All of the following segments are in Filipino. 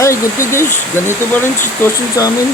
Ay, ganito guys. Ganito pa rin sitwasyon sa amin.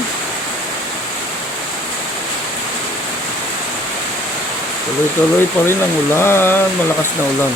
Tuloy-tuloy pa rin ang ulan. Malakas na ulan.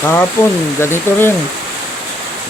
Kahapon, ganito rin.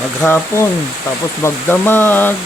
Maghapon, tapos magdamag.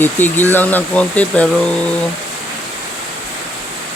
Titigil lang ng konti pero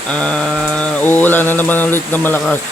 ah uulan na naman ulit na malakas.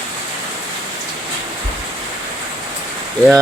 Kaya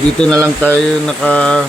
dito na lang tayo naka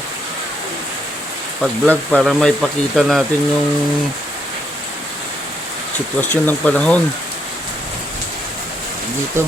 pag-vlog para may pakita natin yung sitwasyon ng panahon. Dito.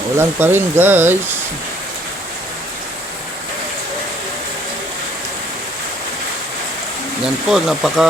Maulan pa rin guys. Yan po, napaka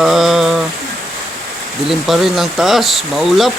dilim pa rin ng taas, maulap.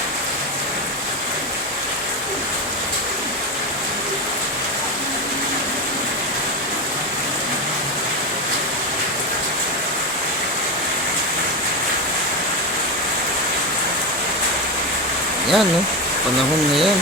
Yan, no? Panahon ngayon.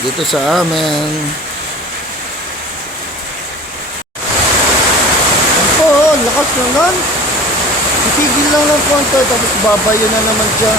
Dito sa amin. Yan po, lakas ng ulan. Itigil lang ng konti, tapos babayo na naman siya.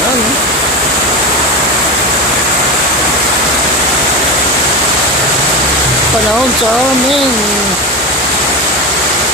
Yan, no? Panahon sa amin.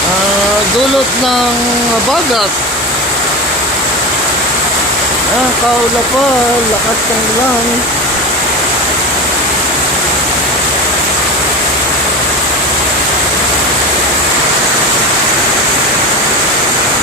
Ah, dulot ng bagat. Ah, kaula pa, lakas ng ulan.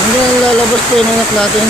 Hindi ang lalabas po yung anak natin.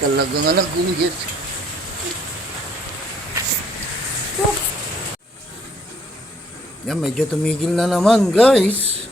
Talagang anak gumigit. Yan, medyo tumigil na naman, guys.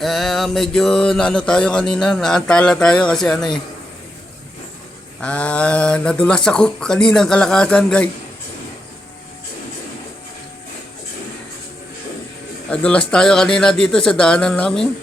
Eh, medyo naano tayo kanina, naantala tayo kasi ano eh. Ah, nadulas ako kaninang kalakasan, guys. Nadulas tayo kanina dito sa daanan namin.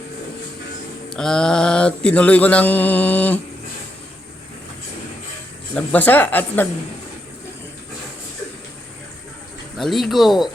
Ah, tinuloy ko ng nagbasa at nag naligo.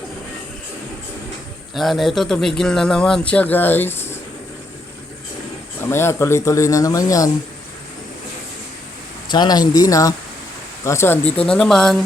Yan, ito tumigil na naman siya, guys. Mamaya tuloy-tuloy na naman 'yan. Sana hindi na. Kaso andito na naman.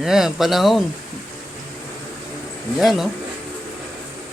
Yan, panahon. Yan, oh.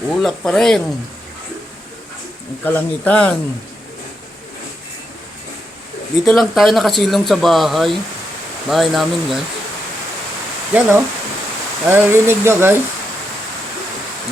Ulap pa rin. Ang kalangitan. Dito lang tayo nakasilong sa bahay. Bahay namin, guys. Yan, oh. Narinig nyo, guys.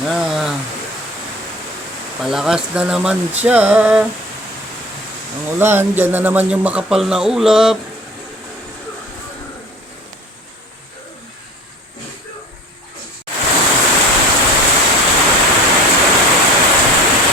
Na, palakas na naman siya. Ang ulan, dyan na naman yung makapal na ulap.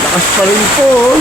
Lakas pa rin po. oh.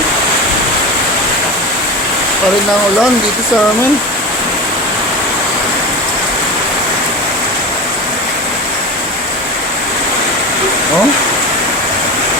Pa rin ang ulan dito sa amin. Oh?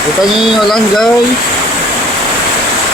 Kita niyo yung ulan guys.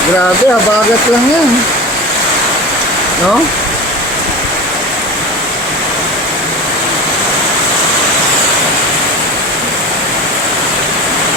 Grabe, habagat lang yan. No?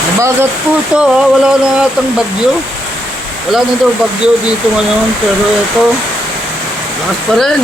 Habagat po to, ha? wala na atang bagyo. Wala na daw bagyo dito ngayon, pero ito, lakas pa rin.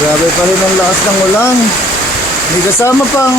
Grabe pa rin ang lakas ng ulan. May kasama pang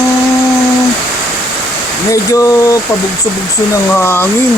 medyo pabugso-bugso ng hangin.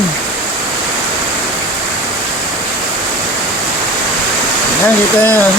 Yan, kita yan.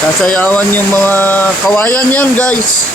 Kasayawan yung mga kawayan yan guys.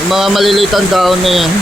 Yung mga malilitan daon na yan.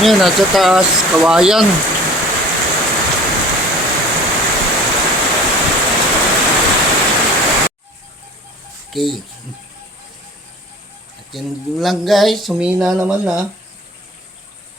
Yan, nasa taas, kawayan. Kawayan. Okay. At yun lang guys, humina naman na.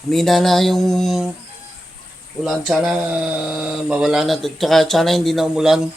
Humina na yung ulan. Sana mawala na. Tsaka sana hindi na umulan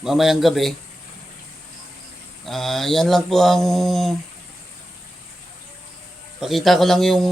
mamayang gabi. Ah, yan lang po ang pakita ko lang yung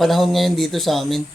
panahon ngayon dito sa amin.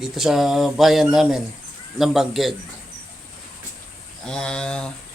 Dito sa bayan namin ng Bangged. Ah,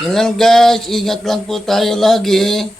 yun lang guys, ingat lang po tayo lagi.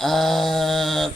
Ah,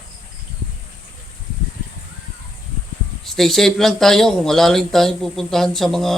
stay safe lang tayo kung wala lang tayo pupuntahan sa mga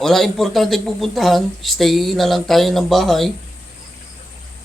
wala importante pupuntahan, stay na lang tayo ng bahay.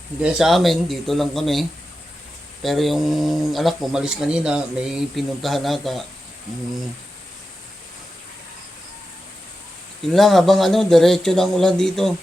Hindi sa amin, dito lang kami. Pero yung anak ko, malis kanina, may pinuntahan nata. Mm. Yun lang, habang ano, diretso ng ulan dito.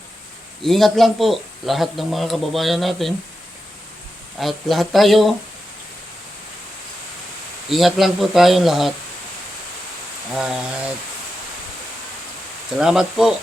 Ingat lang po, lahat ng mga kababayan natin. At lahat tayo, ingat lang po tayo lahat. At salamat po.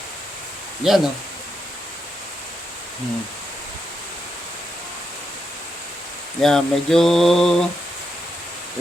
Yan, oh. Hmm. Yan, medyo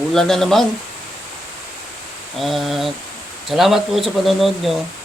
ulan na naman. At salamat po sa panonood nyo.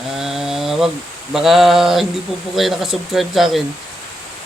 Ah, wag baka hindi po po kayo nakasubscribe sa akin.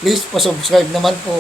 Please pa-subscribe naman po.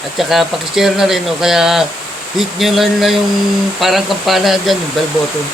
At saka paki-share na rin o kaya hit nyo lang na yung parang kampana dyan, yung bell button.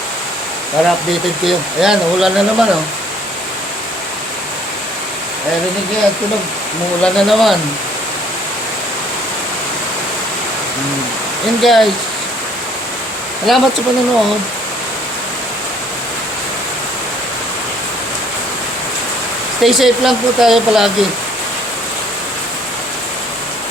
Para updated kayo. Ayan, ulan na naman oh. Eh, rinig yan, tunog. Umuulan na naman. Hmm. Yun guys. Salamat sa panonood. Stay safe lang po tayo palagi.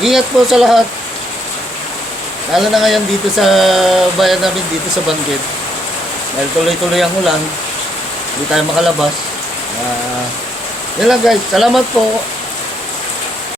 Ingat po sa lahat. Lalo na ngayon dito sa bayan namin, dito sa Banggit. Dahil tuloy-tuloy ang ulan, hindi tayo makalabas. Ah, yun lang guys. Salamat po.